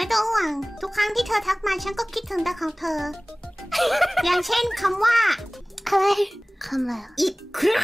ไม่ต้องห่วง ทุกครั้งที่เธอทักมาฉันก็คิดถึงแต่ของเธอ อย่างเช่นคำว่า อะไรคำอะไรอะอีกครึก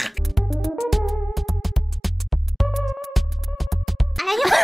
อะไรที่มัน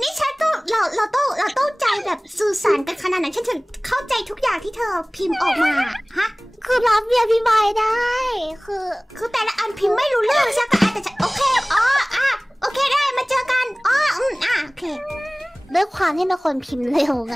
นี่ฉันต้องเราเราต้องเราต้องใจแบบสื่อสารกันขนาดไหนฉันถึงเข้าใจทุกอย่างที่เธอพิมพ์ออกมาฮะคือรับเบียร์พี่บายได้ คือ คือแต่ละอันพิมพ์ไม่รู้เรื่องใช่ ด้วยความที่เป็นคนพิมพ์เร็วไง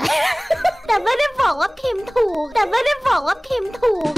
แต่ไม่ได้บอกว่าพิมพ์ถูก แต่ไม่ได้บอกว่าพิมพ์ถูก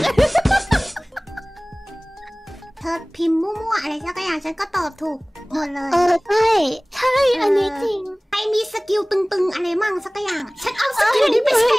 เธอพิมพ์มั่วๆอะไรสักอย่างฉันก็ตอบถูกหมดเลย เออใช่ ใช่ อันนี้จริง ใครมี skill ตึงๆ อะไรมั่งสักอย่าง ฉันเอา skill นี้ไปใช้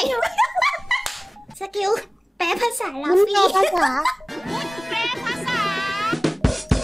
skill แปลภาษาลามันแปฟีลภาษา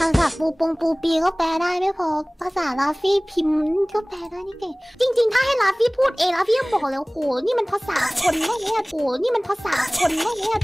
ภาษาปูปงปูปีก็แปลได้ไม่พอ ภาษาลาฟี่พิมพ์ก็แปลได้นี่เก่งจริง ๆ ถ้าให้ลาฟี่พูดเองลาฟี่ก็บอกเลยโหนี่มันภาษาคนว่าเนี่ยโหนี่มันภาษาคนว่าเนี่ย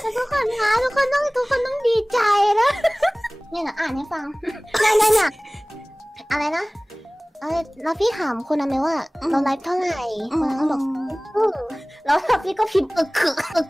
แต่ทุกคนคะทุกคนต้องทุกคนต้องดีใจนะเนี่ยนะอ่านให้ฟังเนี่ยเนี่ยเนี่ยอะไรนะเอ้ยลาฟี่ถามคนนั้นไหมว่า เราไลฟ์เท่าไหร่อืคนมนั้นก็บอกอืมแล้วพี่ก็พิมพ์อึกขึอึกขึแ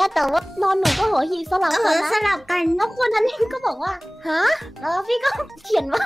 อะแต่ว่านอนหนูก็หัวหีสลับเอกันอนะสลับกัน แล้วคนนั้นก็บอกว่าฮะแล้วพี่ก็เขียนว่า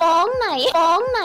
ฟ้องไหน ฟ้องไหน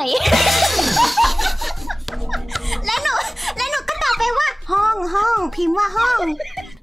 และหนู และหนูก็ตอบไปว่า ห้องห้องพิมพ์ว่าห้อง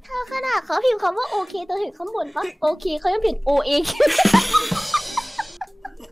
ถ้าขนาดเขาพิมพ์คำว่าโอเคตัวเห็นข้างบนปะโอเคเขายังพิมพ์โอเอ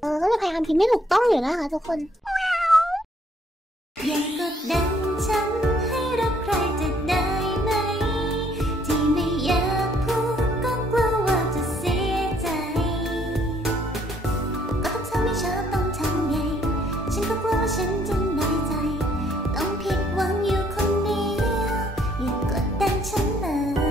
เออก็จะพยายามพิมพ์ไม่ถูกต้องอยู่นะคะทุกคน